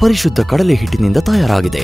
ಪರಿಶುದ್ಧ ಕಡಲೆ ಹಿಟ್ಟಿನಿಂದ ತಯಾರಾಗಿದೆ.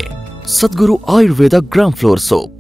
Sadguru Ayurveda gram flour soap.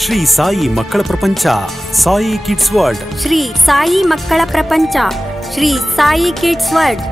Shri Sai ಮಕ್ಕಳ ಪ್ರಪಂಚ ಸಾಯಿ ಕಿಡ್ಸ್ ವರ್ಲ್ಡ್. ಶ್ರೀ ಸಾಯಿ ಮಕ್ಕಳ ಪ್ರಪಂಚ Shri Sai kids world.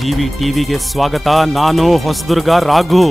G ಟಿವಿಗೆ ಸ್ವಾಗತ ನಾನು ಹೊಸದುರ್ಗ ರಾಘು.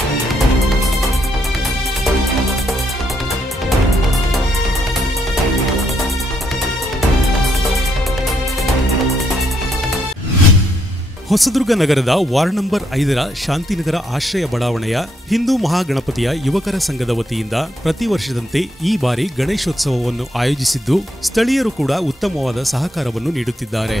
ಹೊಸದುರ್ಗ ನಗರದ ವಾರ್ಡ್ ನಂಬರ್ ಐದರ ಶಾಂತಿನಗರ ಆಶ್ರಯ ಬಡಾವಣೆಯ ಹಿಂದೂ ಮಹಾಗಣಪತಿಯ ಯುವಕರ ಸಂಘದ ವತಿಯಿಂದ ಪ್ರತಿ ವರ್ಷದಂತೆ ಈ ಬಾರಿ ಗಣೇಶೋತ್ಸವವನ್ನು ಆಯೋಜಿಸಿದ್ದು ಸ್ಥಳೀಯರು ಕೂಡ ಉತ್ತಮವಾದ ಸಹಕಾರವನ್ನು ನೀಡುತ್ತಿದ್ದಾರೆ.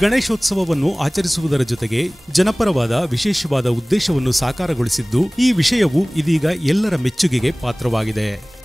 ಗಣೇಶೋತ್ಸವವನ್ನು ಆಚರಿಸುವುದರ ಜೊತೆಗೆ ಜನಪರವಾದ ವಿಶೇಷವಾದ ಉದ್ದೇಶವನ್ನು ಸಾಕಾರಗೊಳಿಸಿದ್ದು ಈ ವಿಷಯವು ಇದೀಗ ಎಲ್ಲರ ಮೆಚ್ಚುಗೆಗೆ ಪಾತ್ರವಾಗಿದೆ.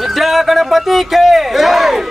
विद्या गणपति के।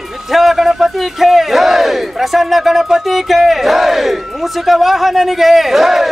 विद्या गणपति के। प्रसन्न गणपति के। मूसिक वाहन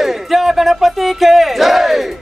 विद्या गणपति के।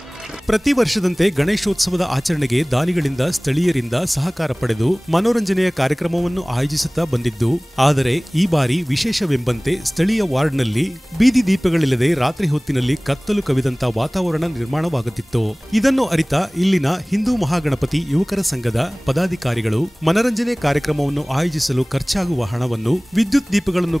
ಪ್ರತಿ ವರ್ಷದಂತೆ ಗಣೇಶೋತ್ಸವದ ಆಚರಣೆಗೆ ದಾನಿಗಳಿಂದ, ಸ್ಥಳೀಯರಿಂದ ಸಹಕಾರ ಪಡೆದು ಮನೋರಂಜನೆಯ ಕಾರ್ಯಕ್ರಮವನ್ನು ಆಯೋಜಿಸುತ್ತಾ ಬಂದಿದ್ದು, ಆದರೆ ಈ ಬಾರಿ ವಿಶೇಷವೆಂಬಂತೆ ಸ್ಥಳೀಯ ವಾರ್ಡ್ನಲ್ಲಿ ಬೀದಿ ದೀಪಗಳಿಲ್ಲದೆ ರಾತ್ರಿ ಹೊತ್ತಿನಲ್ಲಿ ಕತ್ತಲು ಕವಿದಂತ ವಾತಾವರಣ ನಿರ್ಮಾಣವಾಗುತ್ತಿತ್ತು. ಇದನ್ನು ಅರಿತ ಇಲ್ಲಿನ ಹಿಂದೂ ಮಹಾಗಣಪತಿ ಯುವಕರ ಸಂಘದ ಪದಾಧಿಕಾರಿಗಳು ಮನರಂಜನೆ ಕಾರ್ಯಕ್ರಮವನ್ನು ಆಯೋಜಿಸಲು ಖರ್ಚಾಗುವ ಹಣವನ್ನು ವಿದ್ಯುತ್ ದೀಪಗಳನ್ನು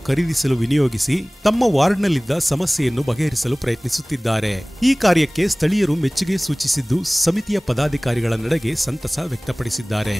ಖರೀದಿಸಲು ವಿನಿಯೋಗಿಸಿ ತಮ್ಮ ವಾರ್ಡ್ನಲ್ಲಿದ್ದ ಸಮಸ್ಯೆಯನ್ನು ಬಗೆಹರಿಸಲು ಪ್ರಯತ್ನಿಸುತ್ತಿದ್ದಾರೆ. ಈ ಕಾರ್ಯಕ್ಕೆ ಸ್ಥಳೀಯರು ಮೆಚ್ಚುಗೆ ಸೂಚಿಸಿದ್ದು ಸಮಿತಿಯ ಪದಾಧಿಕಾರಿಗಳ ನಡೆಗೆ ಸಂತಸ ವ್ಯಕ್ತಪಡಿಸಿದ್ದಾರೆ.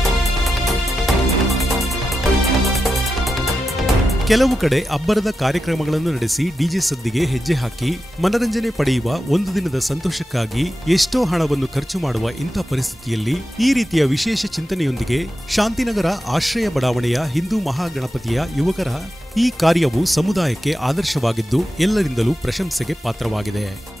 ಕೆಲವು ಕಡೆ ಅಬ್ಬರದ ಕಾರ್ಯಕ್ರಮಗಳನ್ನು ನಡೆಸಿ ಡಿಜೆ ಸದ್ದಿಗೆ ಹೆಜ್ಜೆ ಹಾಕಿ ಮನರಂಜನೆ ಪಡೆಯುವ ಒಂದು ದಿನದ ಸಂತೋಷಕ್ಕಾಗಿ ಎಷ್ಟೋ ಹಣವನ್ನು ಖರ್ಚು ಮಾಡುವ ಇಂಥ ಪರಿಸ್ಥಿತಿಯಲ್ಲಿ ಈ ರೀತಿಯ ವಿಶೇಷ ಚಿಂತನೆಯೊಂದಿಗೆ ಶಾಂತಿನಗರ ಆಶ್ರಯ ಬಡಾವಣೆಯ ಹಿಂದೂ ಮಹಾಗಣಪತಿಯ ಯುವಕರ ಈ ಕಾರ್ಯವು ಸಮುದಾಯಕ್ಕೆ ಆದರ್ಶವಾಗಿದ್ದು ಎಲ್ಲರಿಂದಲೂ ಪ್ರಶಂಸೆಗೆ ಪಾತ್ರವಾಗಿದೆ.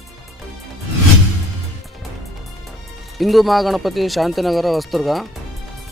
ಹಿಂದೂ ಮಹಾಗಣಪತಿ ಶಾಂತಿನಗರ ಹೊಸದುರ್ಗ.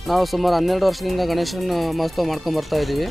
ನಾವು ಸುಮಾರು ಹನ್ನೆರಡು ವರ್ಷದಿಂದ ಗಣೇಶನ ಮಹೋತ್ಸವ ಮಾಡ್ಕೊಂಬರ್ತಾ ಇದ್ದೀವಿ.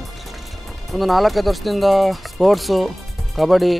ಒಂದು ನಾಲ್ಕೈದು ವರ್ಷದಿಂದ ಸ್ಪೋರ್ಟ್ಸು, ಕಬಡ್ಡಿ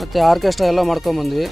ಮತ್ತು ಆರ್ಕೆಸ್ಟ್ರಾ ಎಲ್ಲ ಮಾಡ್ಕೊಂಬಂದ್ವಿ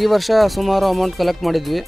ಈ ವರ್ಷ ಸುಮಾರು ಅಮೌಂಟ್ ಕಲೆಕ್ಟ್ ಮಾಡಿದ್ವಿ.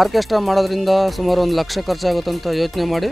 ಆರ್ಕೆಸ್ಟ್ರಾ ಮಾಡೋದ್ರಿಂದ ಸುಮಾರು ಒಂದು ಲಕ್ಷ ಖರ್ಚಾಗುತ್ತಂತ ಯೋಚನೆ ಮಾಡಿ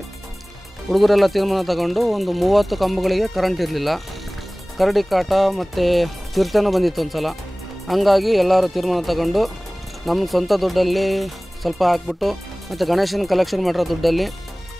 ಹುಡುಗರೆಲ್ಲ ತೀರ್ಮಾನ ತಗೊಂಡು ಒಂದು ಮೂವತ್ತು ಕಂಬಗಳಿಗೆ ಕರೆಂಟ್ ಇರಲಿಲ್ಲ. ಕರಡಿ ಕಾಟ ಮತ್ತು ಚಿರತೆನೂ ಬಂದಿತ್ತು ಒಂದು ಸಲ ಹಂಗಾಗಿ ಎಲ್ಲರೂ ತೀರ್ಮಾನ ತಗೊಂಡು ನಮ್ಮ ಸ್ವಂತ ದುಡ್ಡಲ್ಲಿ ಸ್ವಲ್ಪ ಹಾಕ್ಬಿಟ್ಟು ಮತ್ತು ಗಣೇಶನ ಕಲೆಕ್ಷನ್ ಮಾಡಿರೋ ದುಡ್ಡಲ್ಲಿ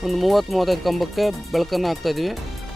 ಒಂದು ಮೂವತ್ತು ಮೂವತ್ತೈದು ಕಂಬಕ್ಕೆ ಬೆಳಕನ್ನು ಹಾಕ್ತಾಯಿದ್ವಿ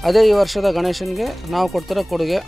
ಅದೇ ಈ ವರ್ಷದ ಗಣೇಶನಿಗೆ ನಾವು ಕೊಡ್ತಿರೋ ಕೊಡುಗೆ.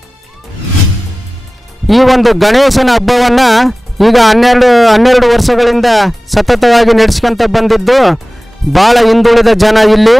ಈ ಒಂದು ಗಣೇಶನ ಹಬ್ಬವನ್ನು ಈಗ ಹನ್ನೆರಡು ಹನ್ನೆರಡು ವರ್ಷಗಳಿಂದ ಸತತವಾಗಿ ನಡೆಸ್ಕೊಂತ ಬಂದಿದ್ದು ಭಾಳ ಹಿಂದುಳಿದ ಜನ ಇಲ್ಲಿ.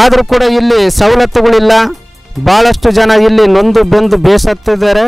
ಆದರೂ ಕೂಡ ಇಲ್ಲಿ ಸವಲತ್ತುಗಳಿಲ್ಲ. ಭಾಳಷ್ಟು ಜನ ಇಲ್ಲಿ ನೊಂದು ಬೆಂದು ಬೇಸತ್ತಿದ್ದಾರೆ.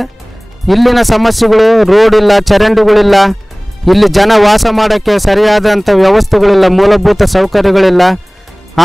ಇಲ್ಲಿನ ಸಮಸ್ಯೆಗಳು ರೋಡ್ ಇಲ್ಲ ಚರಂಡಿಗಳಿಲ್ಲ. ಇಲ್ಲಿ ಜನ ವಾಸ ಮಾಡೋಕ್ಕೆ ಸರಿಯಾದಂಥ ವ್ಯವಸ್ಥೆಗಳಿಲ್ಲ, ಮೂಲಭೂತ ಸೌಕರ್ಯಗಳಿಲ್ಲ.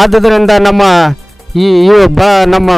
ಆದ್ದರಿಂದ ನಮ್ಮ ಈ ಬ ನಮ್ಮ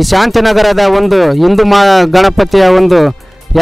ಈ ಶಾಂತಿನಗರದ ಒಂದು ಹಿಂದೂ ಮಾ, ಗಣಪತಿಯ ಒಂದು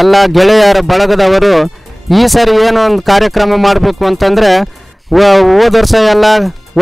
ಎಲ್ಲ ಗೆಳೆಯರ ಬಳಗದವರು, ಈ ಸರಿ ಏನೋ ಒಂದು ಕಾರ್ಯಕ್ರಮ ಮಾಡಬೇಕು ಅಂತಂದರೆ ಹೋದ ವರ್ಷ ಎಲ್ಲ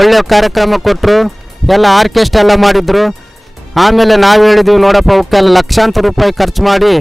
ಒಳ್ಳೆಯ ಕಾರ್ಯಕ್ರಮ ಕೊಟ್ಟರು ಎಲ್ಲ ಆರ್ಕೆಸ್ಟ್ ಎಲ್ಲ ಮಾಡಿದರು. ಆಮೇಲೆ ನಾವು ಹೇಳಿದ್ವಿ ನೋಡಪ್ಪ, ಅವಕ್ಕೆಲ್ಲ ಲಕ್ಷಾಂತರ ರೂಪಾಯಿ ಖರ್ಚು ಮಾಡಿ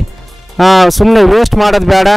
ಸುಮ್ಮನೆ ವೇಸ್ಟ್ ಮಾಡೋದು ಬೇಡ.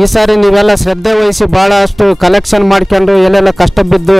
ಈ ಸಾರಿ ನೀವೆಲ್ಲ ಶ್ರದ್ಧೆ ವಹಿಸಿ ಭಾಳಷ್ಟು ಕಲೆಕ್ಷನ್ ಮಾಡ್ಕೊಂಡು ಎಲ್ಲೆಲ್ಲ ಕಷ್ಟ ಬಿದ್ದು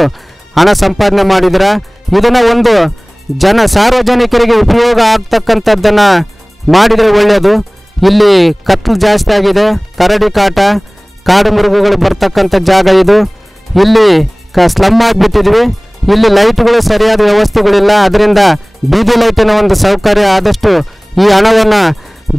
ಹಣ ಸಂಪಾದನೆ ಮಾಡಿದ್ರ? ಇದನ್ನು ಒಂದು ಜನ ಸಾರ್ವಜನಿಕರಿಗೆ ಉಪಯೋಗ ಆಗ್ತಕ್ಕಂಥದ್ದನ್ನು ಮಾಡಿದರೆ ಒಳ್ಳೆಯದು ಇಲ್ಲಿ ಕತ್ಲು ಜಾಸ್ತಿ ಆಗಿದೆ, ಕರಡಿ ಕಾಟ, ಕಾಡು ಮೃಗಗಳು ಬರ್ತಕ್ಕಂಥ ಜಾಗ ಇದು. ಇಲ್ಲಿ ಕ ಸ್ಲಮ್ ಆಗಿಬಿಟ್ಟಿದ್ವಿ. ಇಲ್ಲಿ ಲೈಟ್ಗಳು ಸರಿಯಾದ ವ್ಯವಸ್ಥೆಗಳಿಲ್ಲ. ಅದರಿಂದ ಬೀದಿ ಲೈಟಿನ ಒಂದು ಸೌಕರ್ಯ ಆದಷ್ಟು ಈ ಹಣವನ್ನು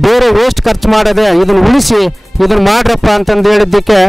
ಬೇರೆ ವೇಸ್ಟ್ ಖರ್ಚು ಮಾಡದೆ ಇದನ್ನು ಉಳಿಸಿ ಇದನ್ನು ಮಾಡ್ರಪ್ಪ ಅಂತಂದು ಹೇಳಿದ್ದಕ್ಕೆ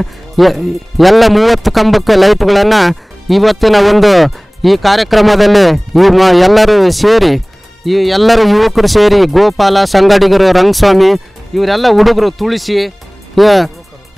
ಎಲ್ಲ ಮೂವತ್ತು ಕಂಬಕ್ಕೆ ಲೈಟ್ಗಳನ್ನು ಇವತ್ತಿನ ಒಂದು ಈ ಕಾರ್ಯಕ್ರಮದಲ್ಲಿ ಈ ಎಲ್ಲರೂ ಸೇರಿ, ಈ ಎಲ್ಲರೂ ಯುವಕರು ಸೇರಿ ಗೋಪಾಲ, ಸಂಗಡಿಗರು, ರಂಗಸ್ವಾಮಿ ಇವರೆಲ್ಲ ಹುಡುಗರು ತುಳಸಿ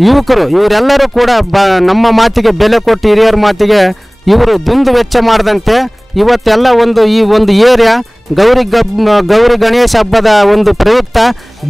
ಯುವಕರು ಇವರೆಲ್ಲರೂ ಕೂಡ ಬ ನಮ್ಮ ಮಾತಿಗೆ ಬೆಲೆ ಕೊಟ್ಟು ಹಿರಿಯರ ಮಾತಿಗೆ ಇವರು ದುಂದು ವೆಚ್ಚ ಮಾಡದಂತೆ ಇವತ್ತೆಲ್ಲ ಒಂದು ಈ ಒಂದು ಏರಿಯಾ ಗೌರಿ ಗಬ್, ಗೌರಿ ಗಣೇಶ ಹಬ್ಬದ ಒಂದು ಪ್ರಯುಕ್ತ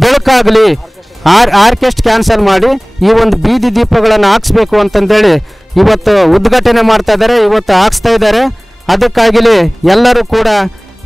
ಬೆಳಕಾಗಲಿ ಆರ್ ಆರ್ಕೆಸ್ಟ್ ಕ್ಯಾನ್ಸಲ್ ಮಾಡಿ ಈ ಒಂದು ಬೀದಿ ದೀಪಗಳನ್ನು ಹಾಕ್ಸ್ಬೇಕು ಅಂತಂದೇಳಿ ಇವತ್ತು ಉದ್ಘಾಟನೆ ಮಾಡ್ತಾ ಇದ್ದಾರೆ, ಇವತ್ತು ಹಾಕ್ಸ್ತಾ ಇದ್ದಾರೆ. ಅದಕ್ಕಾಗಲಿ ಎಲ್ಲರೂ ಕೂಡ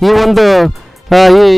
ಈ ಒಂದು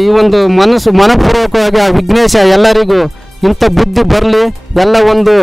ಈ ಒಂದು ಮನಸ್ಸು ಮನಪೂರ್ವಕವಾಗಿ ಆ ವಿಘ್ನೇಶ ಎಲ್ಲರಿಗೂ ಇಂಥ ಬುದ್ಧಿ ಬರಲಿ, ಎಲ್ಲ ಒಂದು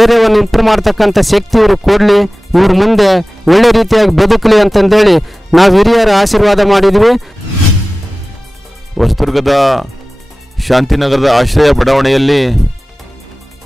ಏರಿಯಾವನ್ನು ಇಂಪ್ರೂವ್ ಮಾಡ್ತಕ್ಕಂಥ ಶಕ್ತಿ ಇವರು ಕೊಡಲಿ. ಇವ್ರ ಮುಂದೆ ಒಳ್ಳೆ ರೀತಿಯಾಗಿ ಬದುಕಲಿ ಅಂತಂದೇಳಿ ನಾವು ಹಿರಿಯರ ಆಶೀರ್ವಾದ ಮಾಡಿದ್ವಿ. ಹೊಸದುರ್ಗದ ಶಾಂತಿನಗರದ ಆಶ್ರಯ ಬಡಾವಣೆಯಲ್ಲಿ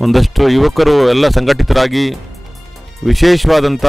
ಒಂದಷ್ಟು ಯುವಕರು ಎಲ್ಲ ಸಂಘಟಿತರಾಗಿ ವಿಶೇಷವಾದಂಥ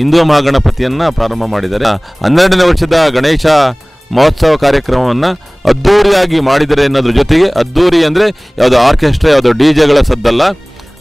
ಹಿಂದೂ ಮಹಾಗಣಪತಿಯನ್ನು ಪ್ರಾರಂಭ ಮಾಡಿದ್ದಾರೆ. ಹನ್ನೆರಡನೇ ವರ್ಷದ ಗಣೇಶ ಮಹೋತ್ಸವ ಕಾರ್ಯಕ್ರಮವನ್ನು ಅದ್ಧೂರಿಯಾಗಿ ಮಾಡಿದರೆ ಅನ್ನೋದ್ರ ಜೊತೆಗೆ ಅದ್ಧೂರಿ ಅಂದರೆ ಯಾವುದೋ ಆರ್ಕೆಸ್ಟ್ರಾ, ಯಾವುದೋ ಡಿ ಜೆಗಳ ಸದ್ದಲ್ಲ.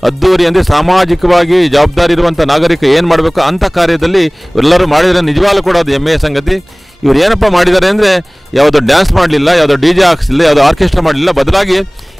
ಅದ್ದೂರಿ ಅಂದರೆ ಸಾಮಾಜಿಕವಾಗಿ ಜವಾಬ್ದಾರಿ ಇರುವಂಥ ನಾಗರಿಕ ಏನು ಮಾಡಬೇಕು ಅಂಥ ಕಾರ್ಯದಲ್ಲಿ ಎಲ್ಲರೂ ಮಾಡಿದರೆ ನಿಜವಾಗ್ಲೂ ಕೂಡ ಅದು ಹೆಮ್ಮೆಯ ಸಂಗತಿ. ಇವ್ರು ಏನಪ್ಪ ಮಾಡಿದ್ದಾರೆ ಅಂದರೆ ಯಾವುದೋ ಡ್ಯಾನ್ಸ್ ಮಾಡಲಿಲ್ಲ, ಯಾವುದೋ ಡಿ ಜೆ ಹಾಕ್ಸಿಲ್ಲ ಯಾವುದೋ ಆರ್ಕೆಸ್ಟ್ರಾ ಮಾಡಲಿಲ್ಲ, ಬದಲಾಗಿ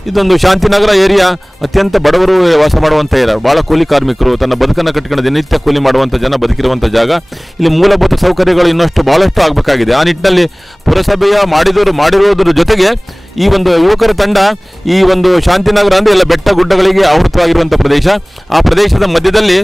ಇದೊಂದು ಶಾಂತಿನಗರ ಏರಿಯಾ ಅತ್ಯಂತ ಬಡವರು ವಾಸ ಮಾಡುವಂಥ ಏರಿಯಾ. ಭಾಳ ಕೂಲಿ ಕಾರ್ಮಿಕರು, ತನ್ನ ಬದುಕನ್ನು ಕಟ್ಟಿಕೊಂಡು ದಿನನಿತ್ಯ ಕೂಲಿ ಮಾಡುವಂಥ ಜನ ಬದುಕಿರುವಂಥ ಜಾಗ. ಇಲ್ಲಿ ಮೂಲಭೂತ ಸೌಕರ್ಯಗಳು ಇನ್ನಷ್ಟು ಭಾಳಷ್ಟು ಆಗಬೇಕಾಗಿದೆ. ಆ ನಿಟ್ಟಿನಲ್ಲಿ ಪುರಸಭೆಯ ಮಾಡಿದವರು ಮಾಡಿರುವುದರ ಜೊತೆಗೆ ಈ ಒಂದು ಯುವಕರ ತಂಡ ಈ ಒಂದು ಶಾಂತಿನಗರ ಅಂದರೆ ಎಲ್ಲ ಬೆಟ್ಟ ಗುಡ್ಡಗಳಿಗೆ ಆವೃತವಾಗಿರುವಂಥ ಪ್ರದೇಶ. ಆ ಪ್ರದೇಶದ ಮಧ್ಯದಲ್ಲಿ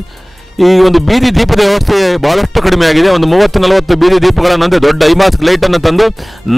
ಈ ಒಂದು ಬೀದಿ ದೀಪದ ವ್ಯವಸ್ಥೆ ಬಹಳಷ್ಟು ಕಡಿಮೆ ಆಗಿದೆ. ಒಂದು ಮೂವತ್ತು ನಲವತ್ತು ಬೀದಿ ದೀಪಗಳನ್ನು ಅಂದರೆ ದೊಡ್ಡ ಐಮಾಸ್ಕ್ ಲೈಟನ್ನು ತಂದು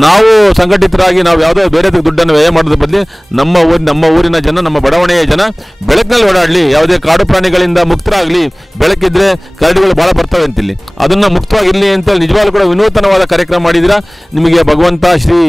ನಾವು ಸಂಘಟಿತರಾಗಿ ನಾವು ಯಾವುದೋ ಬೇರೆ ದುಡ್ಡನ್ನು ವ್ಯಯ ಮಾಡೋದ್ರ ಬದಲು ನಮ್ಮ ಊರಿನ ನಮ್ಮ ಊರಿನ ಜನ, ನಮ್ಮ ಬಡಾವಣೆಯ ಜನ ಬೆಳಕಿನಲ್ಲಿ ಓಡಾಡಲಿ. ಯಾವುದೇ ಕಾಡು ಪ್ರಾಣಿಗಳಿಂದ ಮುಕ್ತರಾಗಲಿ. ಬೆಳಕಿದ್ರೆ ಕರಡಿಗಳು ಭಾಳ ಬರ್ತವೆ ಅಂತಿಲ್ಲಿ. ಅದನ್ನು ಮುಕ್ತವಾಗಿರಲಿ ಅಂತೇಳಿ ನಿಜವಾಗ್ಲೂ ಕೂಡ ವಿನೂತನವಾದ ಕಾರ್ಯಕ್ರಮ ಮಾಡಿದಿರಾ? ನಿಮಗೆ ಭಗವಂತ ಶ್ರೀ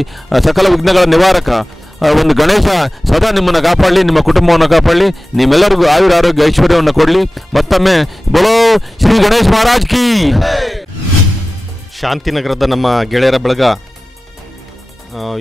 ಸಕಲ ವಿಘ್ನಗಳ ನಿವಾರಕ. ಒಂದು ಗಣೇಶ ಸದಾ ನಿಮ್ಮನ್ನು ಕಾಪಾಡಲಿ, ನಿಮ್ಮ ಕುಟುಂಬವನ್ನು ಕಾಪಾಡಲಿ, ನಿಮ್ಮೆಲ್ಲರಿಗೂ ಆಯುರ ಆರೋಗ್ಯ ಐಶ್ವರ್ಯವನ್ನು ಕೊಡಲಿ. ಮತ್ತೊಮ್ಮೆ ಬಲೋ ಶ್ರೀ ಗಣೇಶ್ ಮಹಾರಾಜ್ ಕಿ. ಶಾಂತಿನಗರದ ನಮ್ಮ ಗೆಳೆಯರ ಬಳಗ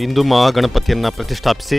ಹಿಂದೂ ಮಹಾಗಣಪತಿಯನ್ನು ಪ್ರತಿಷ್ಠಾಪಿಸಿ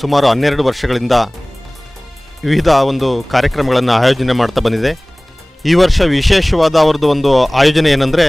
ಸುಮಾರು ಹನ್ನೆರಡು ವರ್ಷಗಳಿಂದ ವಿವಿಧ ಒಂದು ಕಾರ್ಯಕ್ರಮಗಳನ್ನು ಆಯೋಜನೆ ಮಾಡ್ತಾ ಬಂದಿದೆ. ಈ ವರ್ಷ ವಿಶೇಷವಾದ ಅವ್ರದ್ದು ಒಂದು ಆಯೋಜನೆ ಏನಂದರೆ,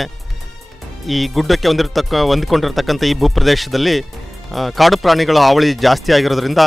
ಈ ಗುಡ್ಡಕ್ಕೆ ಹೊಂದಿರತಕ್ಕ ಹೊಂದಿಕೊಂಡಿರ್ತಕ್ಕಂಥ ಈ ಭೂಪ್ರದೇಶದಲ್ಲಿ ಕಾಡು ಪ್ರಾಣಿಗಳ ಹಾವಳಿ ಜಾಸ್ತಿ ಆಗಿರೋದ್ರಿಂದ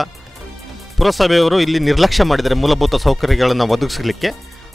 ಪುರಸಭೆಯವರು ಇಲ್ಲಿ ನಿರ್ಲಕ್ಷ್ಯ ಮಾಡಿದ್ದಾರೆ ಮೂಲಭೂತ ಸೌಕರ್ಯಗಳನ್ನು ಒದಗಿಸಲಿಕ್ಕೆ.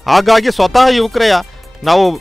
ಹಾಗಾಗಿ ಸ್ವತಃ ಯುವಕರೇ ನಾವು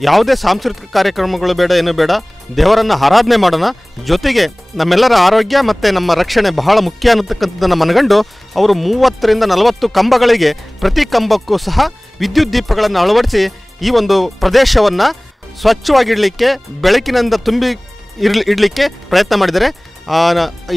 ಯಾವುದೇ ಸಾಂಸ್ಕೃತಿಕ ಕಾರ್ಯಕ್ರಮಗಳು ಬೇಡ, ಏನು ಬೇಡ, ದೇವರನ್ನು ಆರಾಧನೆ ಮಾಡೋಣ. ಜೊತೆಗೆ ನಮ್ಮೆಲ್ಲರ ಆರೋಗ್ಯ ಮತ್ತು ನಮ್ಮ ರಕ್ಷಣೆ ಬಹಳ ಮುಖ್ಯ ಅನ್ನತಕ್ಕಂಥದ್ದನ್ನು ಮನಗಂಡು ಅವರು ಮೂವತ್ತರಿಂದ ನಲವತ್ತು ಕಂಬಗಳಿಗೆ ಪ್ರತಿ ಕಂಬಕ್ಕೂ ಸಹ ವಿದ್ಯುತ್ ದೀಪಗಳನ್ನು ಅಳವಡಿಸಿ ಈ ಒಂದು ಪ್ರದೇಶವನ್ನು ಸ್ವಚ್ಛವಾಗಿಡಲಿಕ್ಕೆ, ಬೆಳಕಿನಿಂದ ತುಂಬಿ ಇರ್ಲಿ, ಇಡಲಿಕ್ಕೆ ಪ್ರಯತ್ನ ನ-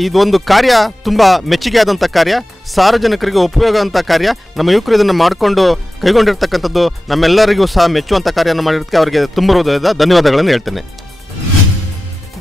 ಇದೊಂದು ಕಾರ್ಯ ತುಂಬ ಮೆಚ್ಚುಗೆ ಆದಂಥ ಕಾರ್ಯ, ಸಾರ್ವಜನಿಕರಿಗೆ ಉಪಯೋಗ ಅಂತ ಕಾರ್ಯ, ನಮ್ಮ ಯುವಕರು ಇದನ್ನು ಮಾಡಿಕೊಂಡು ಕೈಗೊಂಡಿರ್ತಕ್ಕಂಥದ್ದು ನಮ್ಮೆಲ್ಲರಿಗೂ ಸಹ ಮೆಚ್ಚುವಂಥ ಕಾರ್ಯವನ್ನು ಮಾಡಿರೋದಕ್ಕೆ ಅವರಿಗೆ ತುಂಬ ಹೃದಯದ ಧನ್ಯವಾದಗಳನ್ನು ಹೇಳ್ತೇನೆ.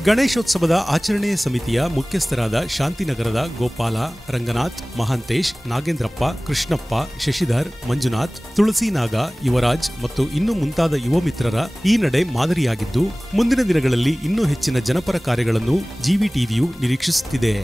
ಗಣೇಶೋತ್ಸವದ ಆಚರಣೆಯ ಸಮಿತಿಯ ಮುಖ್ಯಸ್ಥರಾದ ಶಾಂತಿನಗರದ ಗೋಪಾಲ ರಂಗನಾಥ್ ಮಹಾಂತೇಶ್ ನಾಗೇಂದ್ರಪ್ಪ ಕೃಷ್ಣಪ್ಪ ಶಶಿಧರ್ ಮಂಜುನಾಥ್ ತುಳಸಿನಾಗ ಯುವರಾಜ್ ಮತ್ತು ಇನ್ನು ಮುಂತಾದ ಯುವ ಮಿತ್ರರ ಈ ನಡೆ ಮಾದರಿಯಾಗಿದ್ದು ಮುಂದಿನ ದಿನಗಳಲ್ಲಿ ಇನ್ನೂ ಹೆಚ್ಚಿನ ಜನಪರ ಕಾರ್ಯಗಳನ್ನು ಜಿವಿ ಟಿವಿಯು ನಿರೀಕ್ಷಿಸುತ್ತಿದೆ.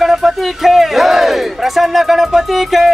ಗಣಪತಿ ಖೇ ಪ್ರಸನ್ನ ಗಣಪತಿ ಖೇ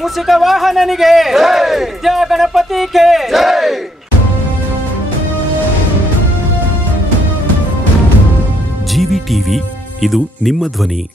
ಮೂಸಿಕ ವಾಹನನಿಗೆ! ಗಣಪತಿ ಇದು ನಿಮ್ಮ ಧ್ವನಿ.